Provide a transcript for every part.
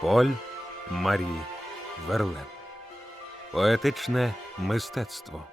Поль Марі Верлен. Поетичне мистецтво.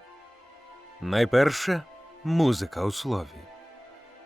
Найперше музика у слові.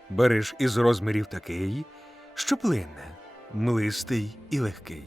Береш із розмірів такий, що плине, млистий і легкий,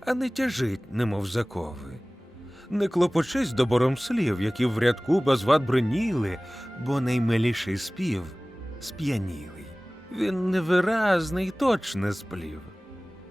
а не тяжить, немов закови. Не клопочись добором слів, які в рядку без вад бриніли, бо наймиліший спів сп'янілий. Він невиразний, точне сплів.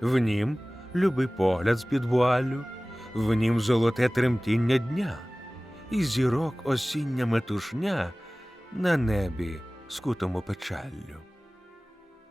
В нім любий погляд з-під вуалю, в нім золоте тремтіння дня, і зірок осіння метушня на небі скутому печаллю.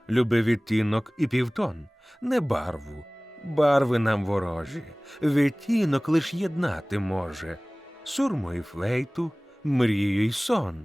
Люби відтінок і півтон, не барву, барви нам ворожі, відтінок лиш єднати може, сурму і флейту, мрію й сон.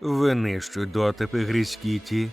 Винищуй дотипи грізькі ті,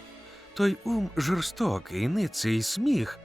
той ум жорстокий, ниций сміх,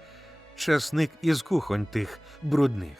часник із кухонь тих брудних.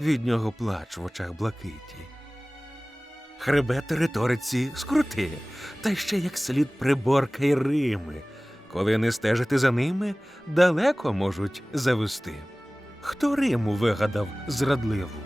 Від нього плач в очах блакиті. Хребет риториці скрути, та ще як слід приборка й рими. Коли не стежити за ними, далеко можуть завести. Хто Риму вигадав зрадливу?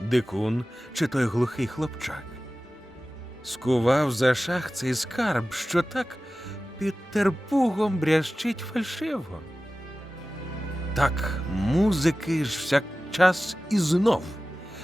Дикун чи той глухий хлопчак? Скував за шах цей скарб, що так під терпугом брящить фальшиво. Так музики ж всяк час і знов,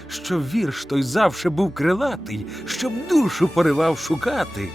щоб вірш той завше був крилатий, щоб душу поривав шукати,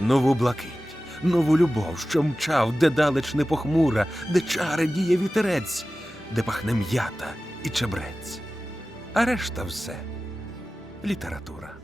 нову блакить, нову любов, що мчав, де далеч не похмура, де чари діє вітерець, де пахне м'ята і чебрець. А решта все література.